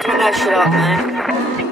Turn that shit up, man.